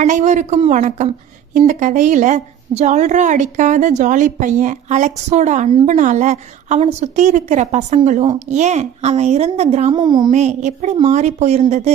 அனைவருக்கும் வணக்கம். இந்த கதையில் ஜால்ரா அடிக்காத ஜாலி பையன் அலெக்ஸோட அன்புனால் அவனை சுற்றி இருக்கிற பசங்களும் ஏன் அவன் இருந்த கிராமமுமே எப்படி மாறி போயிருந்தது?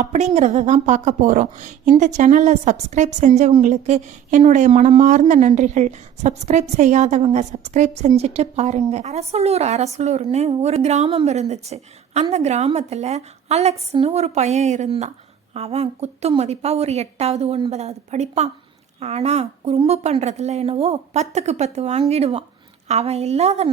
அப்படிங்கிறத தான் பார்க்க போகிறோம் இந்த சேனலை சப்ஸ்கிரைப் செஞ்சவங்களுக்கு என்னுடைய மனமார்ந்த நன்றிகள். சப்ஸ்கிரைப் செய்யாதவங்க சப்ஸ்கிரைப் செஞ்சுட்டு பாருங்கள் அரசலூர் அரசலூர்னு ஒரு கிராமம் இருந்துச்சு. அந்த கிராமத்தில் அலெக்ஸ்னு ஒரு பையன் இருந்தான். அவன் குத்து மதிப்பாக ஒரு எட்டாவது ஒன்பதாவது படிப்பான். ஆனால் குறும்பு பண்ணுறதுல என்னவோ பத்துக்கு பத்து வாங்கிடுவான். அவன் இல்லாத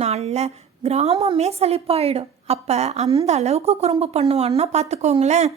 நாளில் கிராமமே செழிப்பாயிடும் அப்போ அந்த அளவுக்கு குறும்பு பண்ணுவான்னா பார்த்துக்கோங்களேன்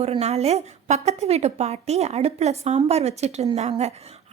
ஒரு நாள் பக்கத்து வீட்டு பாட்டி அடுப்பில் சாம்பார் வச்சிட்டு இருந்தாங்க.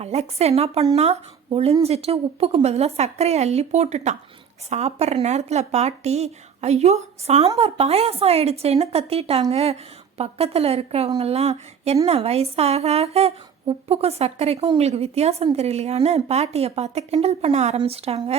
அலெக்ஸ் என்ன பண்ணால் ஒளிஞ்சிட்டு உப்புக்கு பதிலாக சர்க்கரையை அள்ளி போட்டுட்டான். சாப்பிட்ற நேரத்தில் பாட்டி ஐயோ சாம்பார் பாயாசம் ஆயிடுச்சேன்னு கத்திட்டாங்க. பக்கத்தில் இருக்கிறவங்கெல்லாம் என்ன வயசாக ஆக உப்புக்கும் சர்க்கரைக்கும் உங்களுக்கு வித்தியாசம் தெரியலையான்னு பாட்டியை பார்த்து கிண்டல் பண்ண ஆரம்பிச்சிட்டாங்க.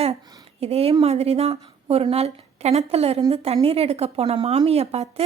இதே மாதிரி தான் ஒரு நாள் கிணத்துல இருந்து தண்ணீர் எடுக்க போன மாமியை பார்த்து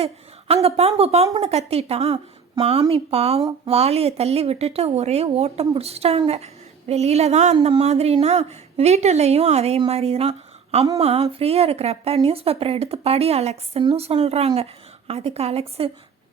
அங்கே பாம்பு பாம்புன்னு கத்திட்டான். மாமி பாவம் வாளியை தள்ளி விட்டுட்டு ஒரே ஓட்டம் பிடிச்சிட்டாங்க. வெளியில தான் அந்த மாதிரினா வீட்டுலேயும் அதே மாதிரி தான் அம்மா ஃப்ரீயாக இருக்கிறப்ப நியூஸ் பேப்பர் எடுத்து படி அலெக்ஸ்ன்னு சொல்கிறாங்க அதுக்கு அலெக்ஸு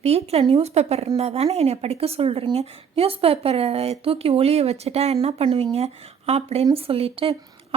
வீட்டில் நியூஸ் பேப்பர் இருந்தால் தானே என்னை படிக்க சொல்கிறீங்க நியூஸ் பேப்பரை தூக்கி ஒளிய வச்சுட்டா என்ன பண்ணுவீங்க? அப்படின்னு சொல்லிட்டு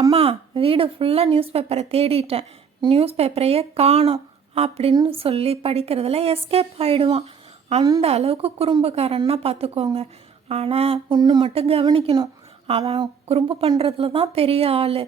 அம்மா வீடு ஃபுல்லாக நியூஸ் பேப்பரை தேடிட்டேன். நியூஸ் பேப்பரையே காணோம் அப்படின்னு சொல்லி படிக்கிறதுல எஸ்கேப் ஆகிடுவான் அந்த அளவுக்கு குறும்புக்காரன்னா பார்த்துக்கோங்க ஆனால் ஒன்று மட்டும் கவனிக்கணும். அவன் குறும்பு பண்ணுறதுல தான் பெரிய ஆள்.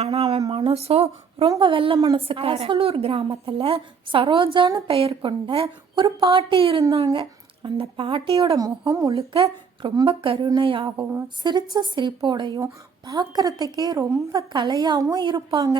ஆனால் அவன் மனசோ ரொம்ப வெள்ள மனசு அரசலூர் கிராமத்தில் சரோஜான்னு பெயர் கொண்ட ஒரு பாட்டி இருந்தாங்க. அந்த பாட்டியோட முகம் முழுக்க ரொம்ப கருணையாகவும் சிரிச்ச சிரிப்போடையும் பார்க்கறதுக்கே ரொம்ப கலையாகவும் இருப்பாங்க.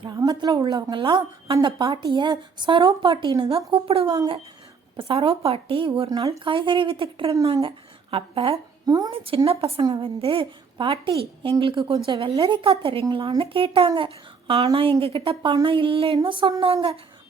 கிராமத்தில் உள்ளவங்கெல்லாம் அந்த பாட்டியை சரோ பாட்டின்னு தான் கூப்பிடுவாங்க. இப்போ சரோ பாட்டி ஒரு நாள் காய்கறி விற்றுக்கிட்டு இருந்தாங்க. அப்போ மூணு சின்ன பசங்க வந்து பாட்டி எங்களுக்கு கொஞ்சம் வெள்ளரிக்காய் தரீங்களான்னு கேட்டாங்க. ஆனால் எங்ககிட்ட பணம் இல்லைன்னு சொன்னாங்க.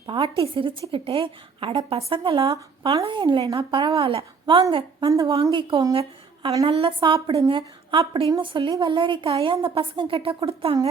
பாட்டி சிரிச்சுக்கிட்டே அட பசங்களா பணம் இல்லைன்னா பரவாயில்ல. வாங்க வந்து வாங்கிக்கோங்க. அவன் நல்லா சாப்பிடுங்க அப்படின்னு சொல்லி வெள்ளரிக்காயை அந்த பசங்க கிட்ட கொடுத்தாங்க.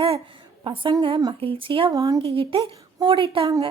பசங்க மகிழ்ச்சியாக வாங்கிக்கிட்டு ஓடிட்டாங்க.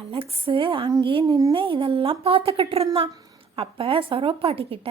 அலெக்ஸு அங்கேயே நின்று இதெல்லாம் பார்த்துக்கிட்டு இருந்தான். அப்போ சரோப்பாட்டி கிட்ட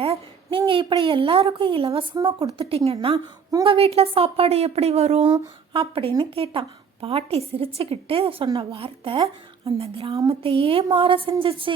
நீங்கள் இப்படி எல்லாருக்கும் இலவசமாக கொடுத்துட்டீங்கன்னா உங்கள் வீட்டில் சாப்பாடு எப்படி வரும்? அப்படின்னு கேட்டான். பாட்டி சிரிச்சுக்கிட்டு சொன்ன வார்த்தை அந்த கிராமத்தையே மாற செஞ்சிச்சு.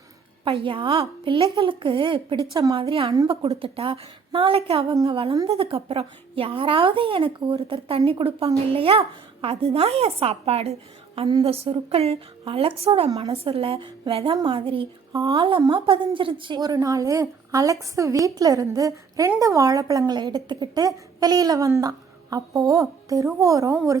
பையா பிள்ளைகளுக்கு பிடிச்ச மாதிரி அன்பை கொடுத்துட்டா நாளைக்கு அவங்க வளர்ந்ததுக்கப்புறம் யாராவது எனக்கு ஒருத்தர் தண்ணி கொடுப்பாங்க இல்லையா? அதுதான் என் சாப்பாடு. அந்த சொற்கள் அலெக்ஸோட மனசில் விதை மாதிரி ஆழமாக பதிஞ்சிருச்சு. ஒரு நாள் அலெக்ஸ் வீட்டில் இருந்து ரெண்டு வாழைப்பழங்களை எடுத்துக்கிட்டு வெளியில் வந்தான். அப்போது தெருவோரம் ஒரு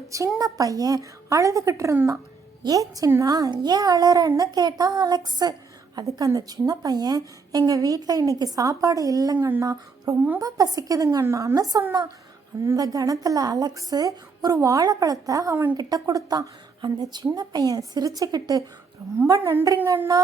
சின்ன பையன் அழுதுகிட்டு இருந்தான். ஏன் சின்னா ஏன் அழறன்னு கேட்டான் அலெக்ஸு. அதுக்கு அந்த சின்ன பையன் எங்கள் வீட்டில் இன்னைக்கு சாப்பாடு இல்லைங்கண்ணா ரொம்ப பசிக்குதுங்கண்ணான்னு சொன்னான் அந்த கணத்தில் அலெக்ஸு ஒரு வாழைப்பழத்தை அவன்கிட்ட கொடுத்தான். அந்த சின்ன பையன் சிரிச்சுக்கிட்டு ரொம்ப நன்றிங்க அண்ணா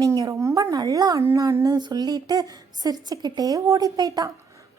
நீங்கள் ரொம்ப நல்ல அண்ணான்னு சொல்லிட்டு சிரிச்சுக்கிட்டே ஓடி போயிட்டான்.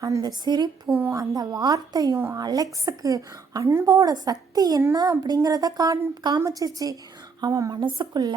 அந்த சிரிப்பும் அந்த வார்த்தையும் அலெக்ஸுக்கு அன்போட சக்தி என்ன அப்படிங்கிறத காண் காமிச்சிச்சு. அவன் மனசுக்குள்ள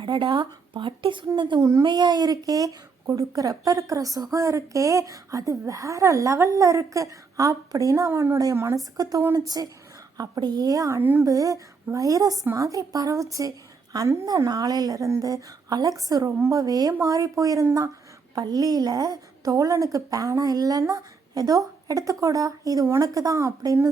அடடா பாட்டி சொன்னது உண்மையா இருக்கே? கொடுக்குறப்ப இருக்கிற சுகம் இருக்கே. அது வேற லெவல்ல இருக்கு அப்படின்னு அவனுடைய மனசுக்கு தோணுச்சு. அப்படியே அன்பு வைரஸ் மாதிரி பரவுச்சு. அந்த நாளையிலிருந்து அலெக்ஸ் ரொம்பவே மாறி போயிருந்தான். பள்ளியில் தோழனுக்கு பேனா இல்லைன்னா ஏதோ எடுத்துக்கோடா இது உனக்கு தான் அப்படின்னு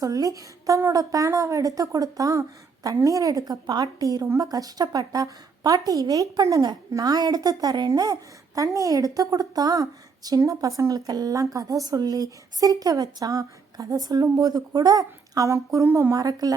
சொல்லி தன்னோட பேனாவை எடுத்து கொடுத்தான் தண்ணீர் எடுக்க பாட்டி ரொம்ப கஷ்டப்பட்டா பாட்டி வெயிட் பண்ணுங்க நான் எடுத்து தரேன்னு தண்ணியை எடுத்து கொடுத்தான் சின்ன பசங்களுக்கெல்லாம் கதை சொல்லி சிரிக்க வச்சான். கதை சொல்லும்போது கூட அவன் குறும்ப மறக்கல.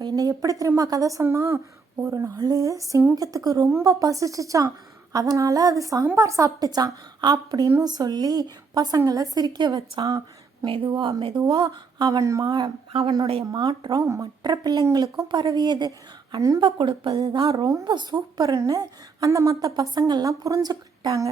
என்னை எப்படி தெரியுமா கதை சொன்னான்? ஒரு நாள் சிங்கத்துக்கு ரொம்ப பசிச்சுச்சான் அதனால் அது சாம்பார் சாப்பிட்டுச்சான் அப்படின்னு சொல்லி பசங்களை சிரிக்க வச்சான். மெதுவாக மெதுவாக அவன் மா அவனுடைய மாற்றம் மற்ற பிள்ளைங்களுக்கும் பரவியது. அன்பை கொடுப்பது தான் ரொம்ப சூப்பர்னு அந்த மற்ற பசங்கள்லாம் புரிஞ்சுக்கிட்டாங்க.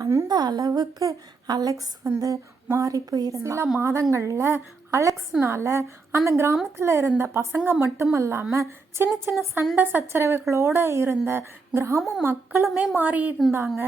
அந்த அளவுக்கு அலெக்ஸ் வந்து மாறி போயிருந்த சில மாதங்களில் அலெக்ஸ்னால அந்த கிராமத்தில் இருந்த பசங்க மட்டுமல்லாமல் சின்ன சின்ன சண்டை சச்சரவுகளோடு இருந்த கிராம மக்களுமே மாறி இருந்தாங்க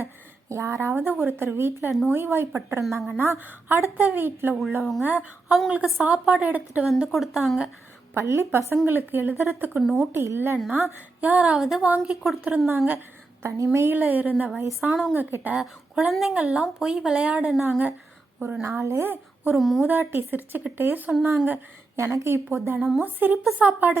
யாராவது ஒருத்தர் வீட்டில் நோய்வாய்ப்பட்டிருந்தாங்கன்னா அடுத்த வீட்டில் உள்ளவங்க அவங்களுக்கு சாப்பாடு எடுத்துகிட்டு வந்து கொடுத்தாங்க. பள்ளி பசங்களுக்கு எழுதுறதுக்கு நோட்டு இல்லைன்னா யாராவது வாங்கி கொடுத்துருந்தாங்க. தனிமையில் இருந்த வயசானவங்க கிட்ட குழந்தைங்கள்லாம் போய் விளையாடுனாங்க. ஒரு நாள் ஒரு மூதாட்டி சிரிச்சுக்கிட்டே சொன்னாங்க. எனக்கு இப்போது தினமும் சிரிப்பு சாப்பாடு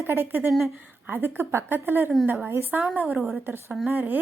கிடைக்குதுன்னு. அதுக்கு பக்கத்தில் இருந்த வயசானவர் ஒருத்தர் சொன்னார்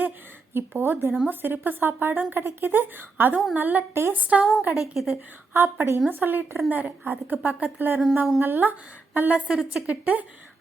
இப்போது தினமும் சிரிப்பு சாப்பாடும் கிடைக்கிது அதுவும் நல்ல டேஸ்ட்டாகவும் கிடைக்கிது அப்படின்னு சொல்லிட்டு இருந்தார். அதுக்கு பக்கத்தில் இருந்தவங்கெல்லாம் நல்லா சிரிச்சுக்கிட்டு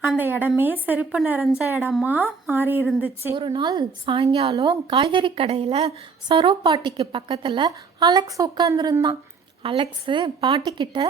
அந்த இடமே செருப்பு நிறைஞ்ச இடமா மாறி இருந்துச்சு. ஒரு நாள் சாயங்காலம் காய்கறி கடையில் சரோ பாட்டிக்கு பக்கத்தில் அலெக்ஸ் உட்காந்துருந்தான் அலெக்ஸு பாட்டிக்கிட்ட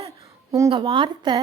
உங்கள் வார்த்தை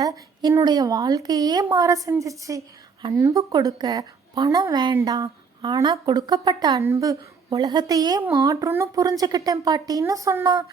என்னுடைய வாழ்க்கையே மாற செஞ்சிச்சு. அன்பு கொடுக்க பணம் வேண்டாம். ஆனால் கொடுக்கப்பட்ட அன்பு உலகத்தையே மாற்றும்னு புரிஞ்சுக்கிட்டேன் பாட்டின்னு சொன்னான்.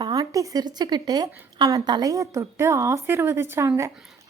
பாட்டி சிரிச்சுக்கிட்டு அவன் தலையை தொட்டு ஆசிர்வதிச்சாங்க.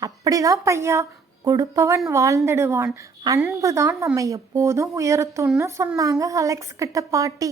அப்படிதான் பையா கொடுப்பவன் வாழ்ந்துடுவான். அன்பு தான் நம்ம எப்போதும் உயர்த்தும்னு சொன்னாங்க அலெக்ஸ் கிட்ட பாட்டி.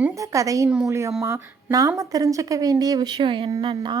இந்த கதையின் மூலியமாக நாம் தெரிஞ்சுக்க வேண்டிய விஷயம் என்னன்னா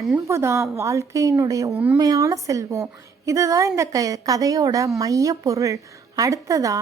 அன்பு தான் வாழ்க்கையினுடைய உண்மையான செல்வம். இதுதான் இந்த க கதையோட மைய பொருள். அடுத்ததா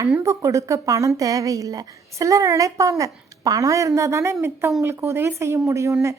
அன்பு கொடுக்க பணம் தேவையில்லை. சிலர் நினைப்பாங்க பணம் இருந்தால் தானே மித்தவங்களுக்கு உதவி செய்ய முடியும்னு.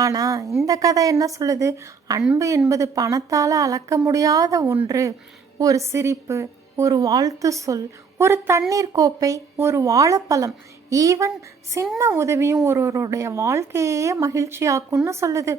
ஆனால் இந்த கதை என்ன சொல்லுது? அன்பு என்பது பணத்தால் அளக்க முடியாத ஒன்று. ஒரு சிரிப்பு ஒரு வாழ்த்து சொல் ஒரு தண்ணீர் கோப்பை ஒரு வாழைப்பழம். ஈவன் சின்ன உதவியும் ஒருவருடைய வாழ்க்கையே மகிழ்ச்சியாக்கும்னு சொல்லுது.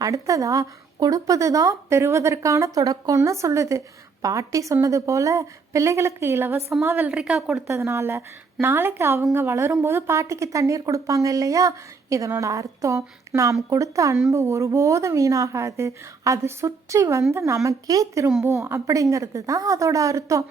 அடுத்ததா கொடுப்பது தான் பெறுவதற்கான தொடக்கம்னு சொல்லுது. பாட்டி சொன்னது போல பிள்ளைகளுக்கு இலவசமாக வெள்ளரிக்காய் கொடுத்ததுனால நாளைக்கு அவங்க வளரும்போது பாட்டிக்கு தண்ணீர் கொடுப்பாங்க இல்லையா? இதனோட அர்த்தம் நாம் கொடுத்த அன்பு ஒருபோதும் வீணாகாது. அது சுற்றி வந்து நமக்கே திரும்பும் அப்படிங்கிறது தான் அதோட அர்த்தம்.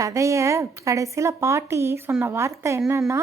கதையை கடைசியில் பாட்டி சொன்ன வார்த்தை என்னன்னா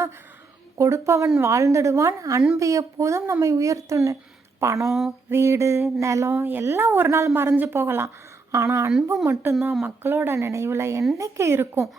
கொடுப்பவன் வாழ்ந்துடுவான் அன்பு எப்போதும் நம்மை உயர்த்துன்னு பணம் வீடு நிலம் எல்லாம் ஒரு நாள் மறைஞ்சு போகலாம். ஆனால் அன்பு மட்டும்தான் மக்களோட நினைவில் என்றைக்கு இருக்கும்?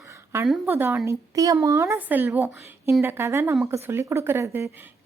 அன்பு தான் நித்தியமான செல்வம். இந்த கதை நமக்கு சொல்லி கொடுக்கறது.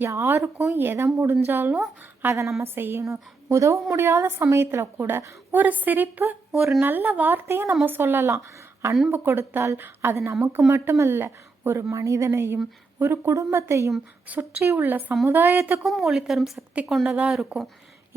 யாருக்கும் எதை முடிஞ்சாலும் அதை நம்ம செய்யணும். உதவ முடியாத சமயத்தில் கூட ஒரு சிரிப்பு ஒரு நல்ல வார்த்தையை நம்ம சொல்லலாம். அன்பு கொடுத்தால் அது நமக்கு மட்டுமல்ல ஒரு மனிதனையும் ஒரு குடும்பத்தையும் சுற்றியுள்ள சமுதாயத்துக்கும் ஒளி தரும் சக்தி கொண்டதாக இருக்கும்.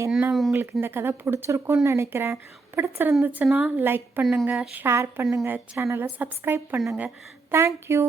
என்ன உங்களுக்கு இந்த கதை பிடிச்சிருக்குன்னு நினைக்கிறேன். பிடிச்சிருந்துச்சுன்னா லைக் பண்ணுங்கள் ஷேர் பண்ணுங்கள் சேனலை சப்ஸ்கிரைப் பண்ணுங்கள் தேங்க்யூ